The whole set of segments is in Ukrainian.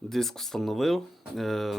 Диск встановив, е,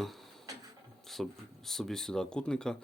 соб- собі сюди кутника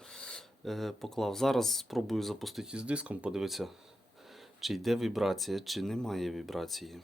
е, поклав. Зараз спробую запустити із диском, подивитися, чи йде вібрація, чи немає вібрації.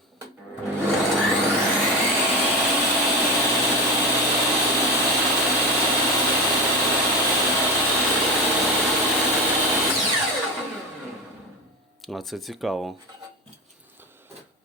А це цікаво.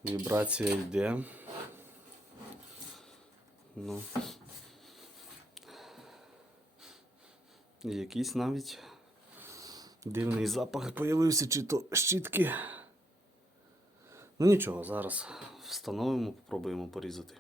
Вібрація йде. Ну. Якийсь навіть дивний запах появився, чи то щітки. Ну нічого, зараз встановимо, попробуємо порізати.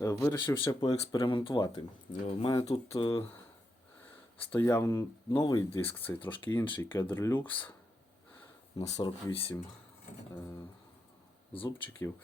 Е, Вирішив ще поекспериментувати. Е, У мене тут е, стояв новий диск, цей трошки інший, Кедр Lux на 48 е, зубчиків.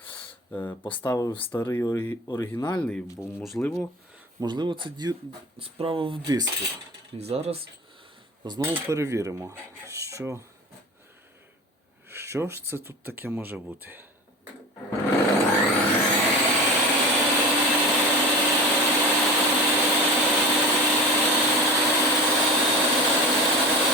Е, Поставив старий оригінальний, бо можливо, можливо це справа в диску. І зараз знову перевіримо, що, що ж це тут таке може бути.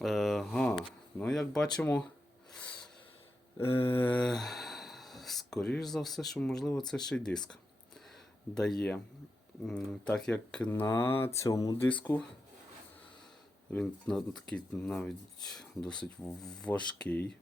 Ага, ну як бачимо, е, скоріш за все, що можливо це ще й диск дає. Так як на цьому диску він такий навіть досить важкий.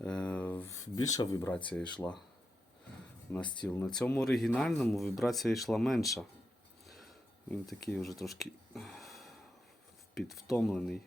Е, Більша вібрація йшла на стіл. На цьому оригінальному вібрація йшла менша. Він такий вже трошки підвтомлений.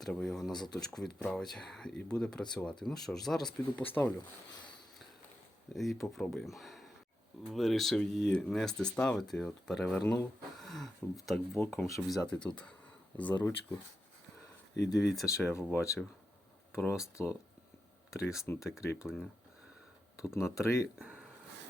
Треба його на заточку відправити і буде працювати. Ну що ж, зараз піду поставлю і попробуємо. Вирішив її нести ставити, от перевернув так боком, щоб взяти тут за ручку. І дивіться, що я побачив. Просто тріснуте кріплення. Тут на три,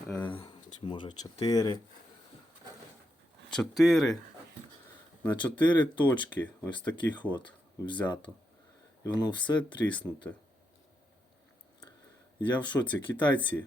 е, чи може чотири. Чотири. На чотири точки ось таких от взято. І воно все тріснуте. Я в шоці, китайці.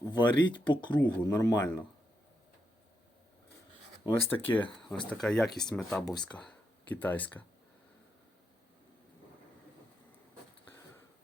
Варіть по кругу нормально. Ось таке, ось така якість метабовська, китайська.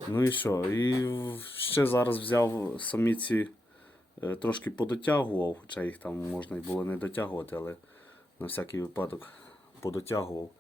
Ну і що? І ще зараз взяв самі ці е, трошки подотягував, хоча їх там можна і було не дотягувати, але на всякий випадок подотягував.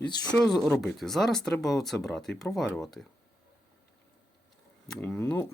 І що робити? Зараз треба оце брати і проварювати. Ну.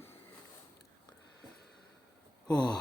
Ой,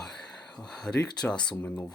рік часу минув.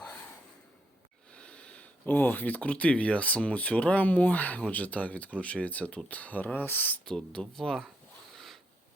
О, відкрутив я саму цю раму. Отже, так, відкручується тут раз, тут два,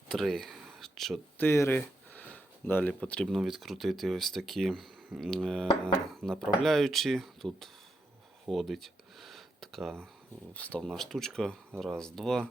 три, чотири. Далі потрібно відкрутити ось такі е, направляючі. Тут входить така вставна штучка. Раз, два,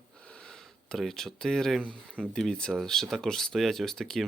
три, чотири. Дивіться, ще також стоять ось такі.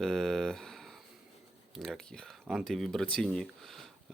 Е, як їх, антивібраційні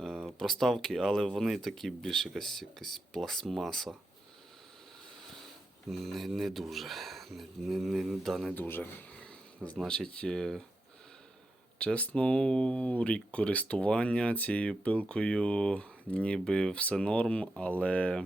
е, проставки, але вони такі більш якась, якась пластмаса. Не, не дуже. Не, не, не, да, не дуже. Значить, е, чесно, рік користування цією пилкою ніби все норм, але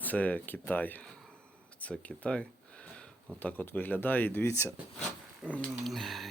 це Китай. Це Китай. Отак от виглядає. І дивіться,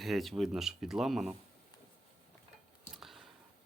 геть видно, що підламано.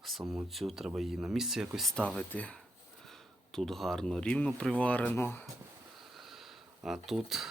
Саму цю треба її на місце якось ставити. Тут гарно рівно приварено. А тут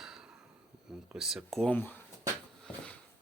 косяком.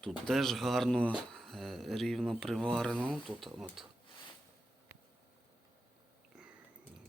Тут теж гарно е, рівно приварено. Тут от.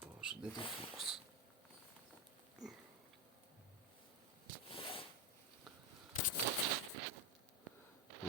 Боже, де тут фокус?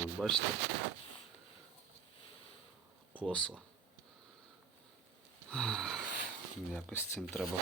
От бачите? Косо. Якось з цим треба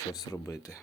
щось робити.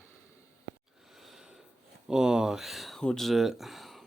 Ох, отже,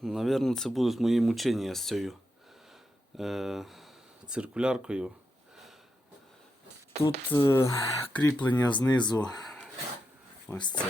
Навірно, це будуть мої мучення з цією е, циркуляркою. Тут е, кріплення знизу. Ось це.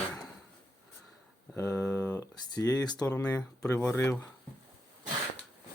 Е, з цієї сторони приварив.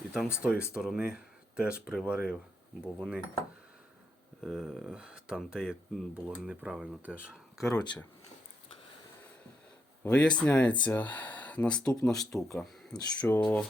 І там з тої сторони теж приварив, бо вони е, там те було неправильно теж. Коротше, виясняється наступна штука, що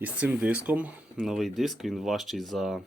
із цим диском, новий диск, він важчий за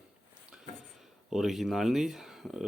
оригінальний. Е,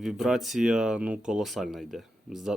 вібрація ну, колосальна йде.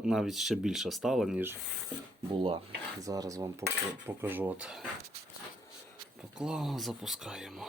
Навіть ще більша стала, ніж була. Зараз вам покажу. От. Поклав, запускаємо.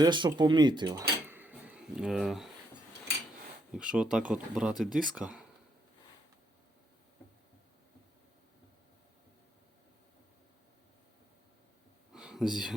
Ще що помітив. Е, якщо отак от брати диска.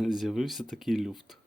з'явився такий люфт.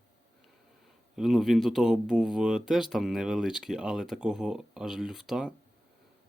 Ну, він до того був е, теж там невеличкий, але такого аж люфта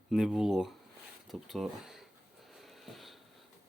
не було. Тобто,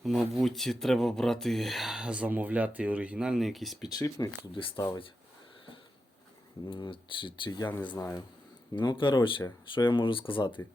мабуть, треба брати, замовляти оригінальний якийсь підшипник туди ставити. М, Чи, чи я не знаю. Ну, коротше, що я можу сказати?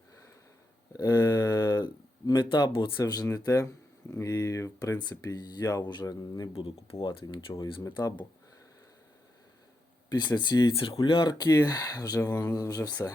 Е, метабо це вже не те. І, в принципі, я вже не буду купувати нічого із метабо. Після цієї циркулярки вже, вже все.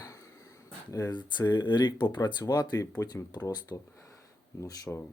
Е, Це рік попрацювати і потім просто, ну що,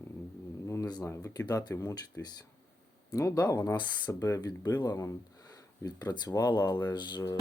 ну не знаю, викидати, мучитись. Ну так, да, вона себе відбила, вон, відпрацювала, але ж е,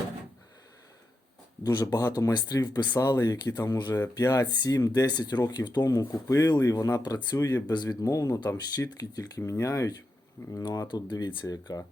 дуже багато майстрів писали, які там уже 5, 7, 10 років тому купили, і вона працює безвідмовно, там щітки тільки міняють. Ну а тут дивіться, яка,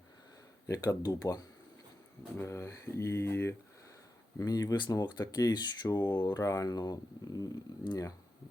яка дупа. Е, І мій висновок такий, що реально ні,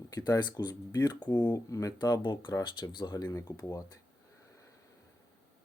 китайську збірку метабо краще взагалі не купувати.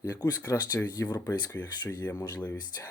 Якусь краще європейську, якщо є можливість.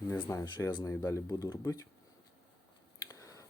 Не знаю, що я з нею далі буду робити.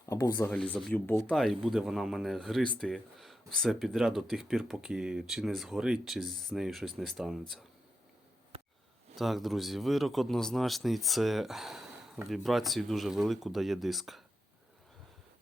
Або взагалі заб'ю болта і буде вона в мене гристи все підряд до тих пір, поки чи не згорить, чи з нею щось не станеться. Так, друзі, вирок однозначний це вібрацію дуже велику дає диск.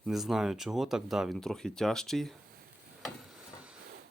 Не знаю чого так, да, він трохи тяжчий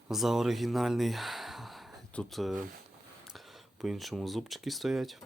за оригінальний. Тут е, по-іншому зубчики стоять.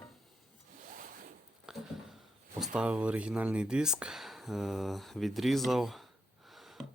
Поставив оригінальний диск, е, відрізав.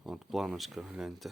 От планочка, гляньте.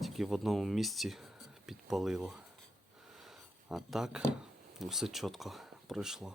Тільки в одному місці підпалило. А так, все чітко пройшло.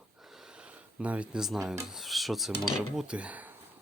Навіть не знаю, що це може бути.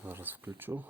Зараз включу.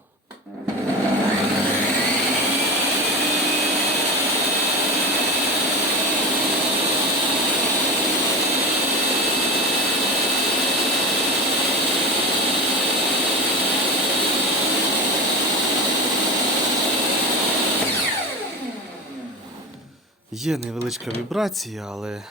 Є невеличка вібрація, але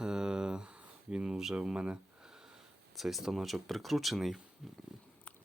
е, він вже в мене цей станочок прикручений.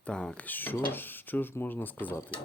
Так, що що ж можна сказати?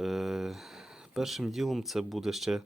Е, першим ділом це буде ще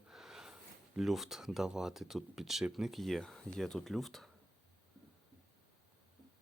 люфт давати. Тут підшипник є. Є тут люфт.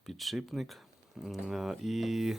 Підшипник. Е, І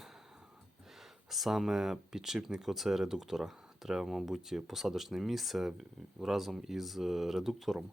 саме підшипник оце редуктора. Треба, мабуть, посадочне місце разом із е, редуктором.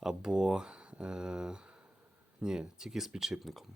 Або. Е, ні, тільки з підшипником.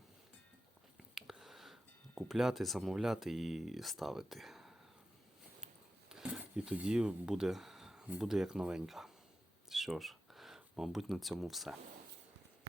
Купляти, замовляти і ставити. І тоді буде, буде як новенька. Що ж, мабуть, на цьому все.